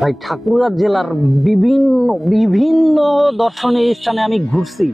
ভাই, ঠাকুরগাঁ জেলার বিভিন্ন বিভিন্ন দর্শনীয় স্থানে আমি ঘুরছি।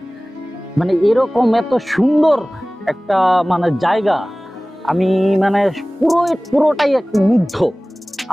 মানে এরকম এত সুন্দর একটা মানে জায়গা। আমি মানে পুরো পুরোটাই এক মুগ্ধ।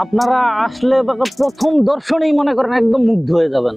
আপনারা আসলে প্রথম দর্শনেই মনে করেন একদম মুগ্ধ হয়ে যাবেন।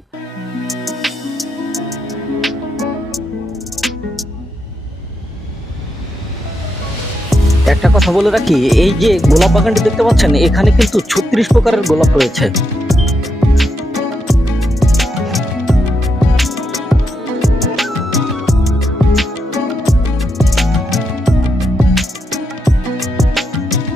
একটা কথা বলে রাখি, এই যে গোলাপ বাগানটি দেখতে পাচ্ছেন, এখানে কিন্তু ছত্রিশ প্রকারের গোলাপ রয়েছে।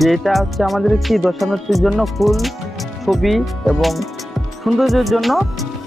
যে এটা হচ্ছে আমাদের কি দর্শনার্থীর জন্য ফুল ছবি এবং সৌন্দর্যের জন্য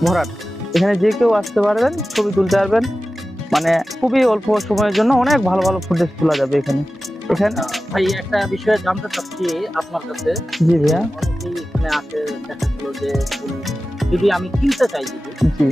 ভরাট। এখানে যে কেউ আসতে পারবেন ছবি তুলতে পারবেন। মানে খুবই অল্প সময়ের জন্য অনেক ভালো ভালো ফুটেজ তোলা যাবে এখানে। এখানে ভাই একটা বিষয়ে জানতে চাচ্ছি আপনার কাছে। জি ভাইয়া। অনেকেই এখানে আসে দেখা গেল যে ফুল যদি আমি কিনতে চাই জি।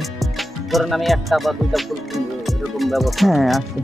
ধরেন আমি একটা বা দুইটা ফুল কিনবো এরকম ব্যবস্থা। হ্যাঁ আছে।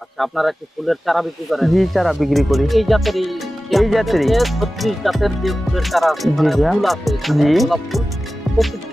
আচ্ছা আপনারা কি ফুলের চারা বিক্রি করেন? জি চারা বিক্রি করি। এই জাতেরই এই ছত্রিশ জাতের যে ফুলের চারা আছে মানে ফুল আছে জি।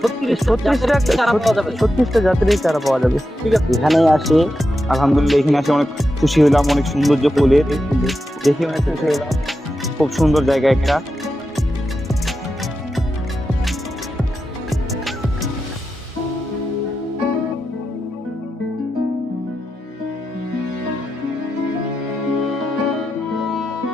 ছত্রিশ ছত্রিশটা পাওয়া যাবে। ছত্রিশটা জাতেরই চারা পাওয়া যাবে। ঠিক আছে। এখানেই আসে। আলহামদুলিল্লাহ এখানে আসে অনেক খুশি হলাম অনেক সৌন্দর্য ফুলের। দেখে অনেক খুশি হলাম। খুব সুন্দর জায়গা একটা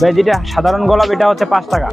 ভাই যেটা সাধারণ গোলাপ এটা হচ্ছে পাঁচ টাকা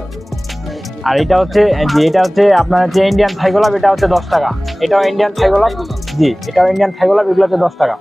আর এটা হচ্ছে জি এটা হচ্ছে আপনার হচ্ছে ইন্ডিয়ান থাই গোলাপ এটা হচ্ছে দশ টাকা এটাও ইন্ডিয়ান থাই গোলাপ জি এটাও ইন্ডিয়ান থাই গোলাপ এগুলো হচ্ছে দশ টাকা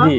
জি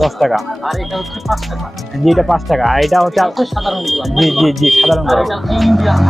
দশ টাকা আর এটা হচ্ছে পাঁচ টাকা জি এটা পাঁচ টাকা আর এটা হচ্ছে সাধারণ জি জি জি সাধারণ গোলাপ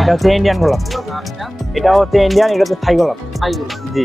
এটা হচ্ছে ইন্ডিয়ান গোলাপ আচ্ছা এটা হচ্ছে ইন্ডিয়ান এটা হচ্ছে থাই গোলাপ জি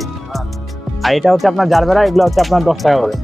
আর এটা হচ্ছে আপনার জারবেরা এগুলো হচ্ছে আপনার দশ টাকা করে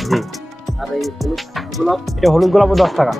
জি আর এই হলুদ গোলাপ এটা হলুদ গোলাপও দশ টাকা।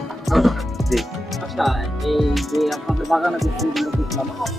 জি। আচ্ছা এই যে আপনাদের বাগানে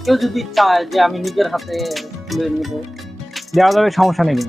কেউ যদি চায় যে আমি নিজের হাতে তুলে নেব? দেওয়া যাবে সমস্যা নেই।